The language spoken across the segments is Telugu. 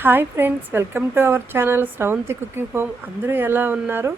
Hi friends welcome to our channel Sravanthi cooking home. అందరూ ఎలా ఉన్నారు?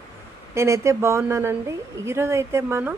నేనైతే బాగున్నానండి. ఈరోజు అయితే మనం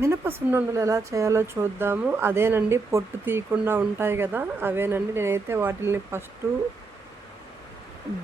మినప సున్నుండలు ఎలా చేయాలో చూద్దాము. అదేనండి పొట్టు తీయకుండా ఉంటాయి కదా అవేనండి. నేనైతే వాటిని ఫస్ట్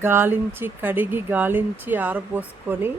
గాలించి కడిగి గాలించి ఆరపోసుకొని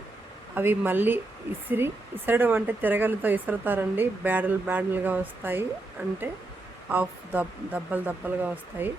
అవి మళ్ళీ ఇసిరి ఇసరడం అంటే తిరగలితో ఇసురుతారండి. బ్యాడలు బ్యాడలుగా వస్తాయి. అంటే హాఫ్ దబ్ దబ్బలు దబ్బలుగా వస్తాయి.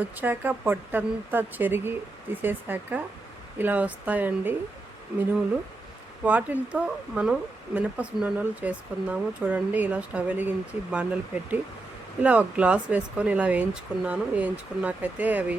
వచ్చాక పొట్టంతా చెరిగి తీసేశాక ఇలా వస్తాయండి మినుములు వాటితో మనం మినప సున్నుండలు చేసుకుందాము. చూడండి ఇలా స్టవ్ వెలిగించి బాండలు పెట్టి ఇలా ఒక గ్లాస్ వేసుకొని ఇలా వేయించుకున్నాను. వేయించుకున్నాకైతే అవి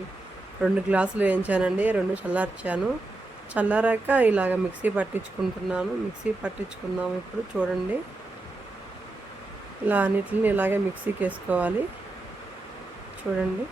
రెండు గ్లాసులు వేయించానండి రెండు చల్లార్చాను. చల్లారాక ఇలాగ మిక్సీ పట్టించుకుంటున్నాను. మిక్సీ పట్టించుకుందాము ఇప్పుడు చూడండి. ఇలా అన్నిటిని ఇలాగే మిక్సీకి వేసుకోవాలి. చూడండి.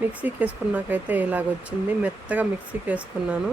మిక్సీకి వేసుకున్నాకైతే ఇలాగ వచ్చింది మెత్తగా మిక్సీకి వేసుకున్నాను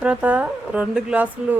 తర్వాత రెండు గ్లాసులు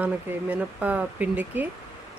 మనకి మినప పిండికి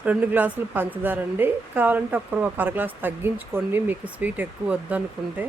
రెండు గ్లాసులు పంచదార అండి. కావాలంటే ఒక్కరు ఒక అర గ్లాస్ తగ్గించుకోండి. మీకు స్వీట్ ఎక్కువ వద్దనుకుంటే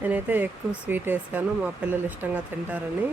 నేనైతే ఎక్కువ స్వీట్ వేసాను. మా పిల్లలు ఇష్టంగా తింటారని.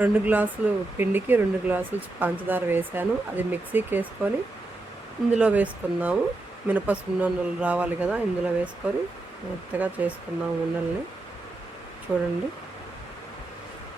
రెండు గ్లాసులు పిండికి రెండు గ్లాసులు పంచదార వేసాను. అది మిక్సీకి వేసుకొని ఇందులో వేసుకుందాము మినప సున్నుండలు రావాలి కదా ఇందులో వేసుకొని మెత్తగా చేసుకుందాం ఉండల్ని చూడండి.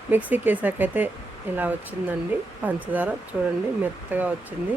మిక్సీకి వేసాకైతే ఇలా వచ్చిందండి. పంచదార చూడండి మెత్తగా వచ్చింది.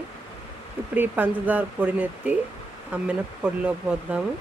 ఇప్పుడు ఈ పంచదార పొడిని ఎత్తి ఆ మినప పొడిలో పోద్దాము.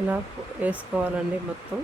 ఇలా వేసుకోవాలండి మొత్తం.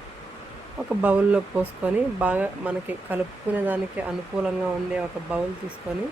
ఒక బౌల్లో పోసుకొని బాగా మనకి కలుపుకునే దానికి అనుకూలంగా ఉండే ఒక బౌల్ తీసుకొని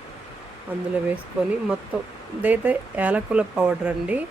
అందులో వేసుకొని మొత్తం ఇదైతే యాలకుల పౌడర్ అండి.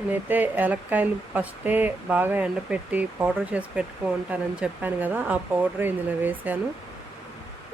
నేనైతే ఏలక్కాయలు ఫస్టే బాగా ఎండపెట్టి పౌడర్ చేసి పెట్టుకుంటానని చెప్పాను కదా ఆ పౌడర్ ఇందులో వేసాను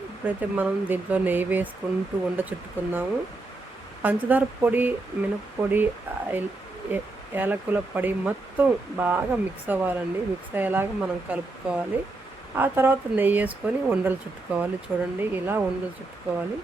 ఇప్పుడైతే మనం దీంట్లో నెయ్యి వేసుకుంటూ ఉండ చుట్టుకుందాము. పంచదార పొడి మినప్పొడి ఐ- యాలకుల పొడి మొత్తం బాగా మిక్స్ అవ్వాలండి. మిక్స్ అయ్యేలాగా మనం కలుపుకోవాలి. ఆ తర్వాత నెయ్యి వేసుకొని ఉండలు చుట్టుకోవాలి. చూడండి ఇలా ఉండలు చుట్టుకోవాలి.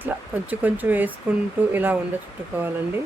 ఇట్లా కొంచెం కొంచెం వేసుకుంటూ ఇలా ఉండ చుట్టుకోవాలండి.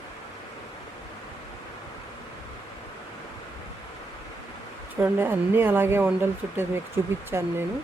చూడండి అన్నీ అలాగే ఉండలు చుట్టేది మీకు చూపించాను నేను.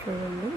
చూడండి.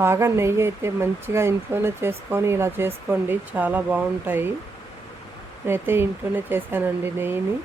బాగా నెయ్యి అయితే మంచిగా ఇంట్లోనే చేసుకొని ఇలా చేసుకోండి చాలా బాగుంటాయి. నేనైతే ఇంట్లోనే చేశానండి నెయ్యిని.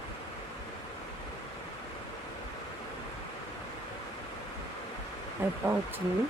అయిపో వచ్చింది.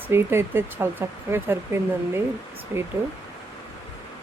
స్వీట్ అయితే చాలా చక్కగా సరిపోయిందండి స్వీటు.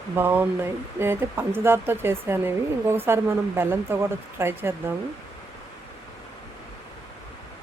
బాగున్నాయి. నేనైతే పంచదారతో చేసాను ఇవి ఇంకొకసారి మనం బెల్లంతో కూడా ట్రై చేద్దాము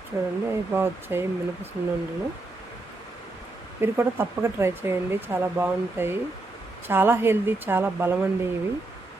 చూడండి అవి బాగా వచ్చాయి మినప సున్నుండలు మీరు కూడా తప్పక ట్రై చేయండి. చాలా బాగుంటాయి. చాలా హెల్దీ చాలా బలం అండి ఇవి.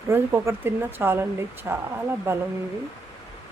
రోజుకి ఒకటి తిన్నా చాలండి. చాలా బలం ఇవి.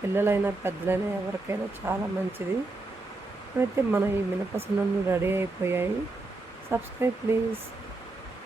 పిల్లలైనా పెద్దలైనా ఎవరికైనా చాలా మంచిది. అయితే మన ఈ మినప రెడీ అయిపోయాయి. Subscribe please.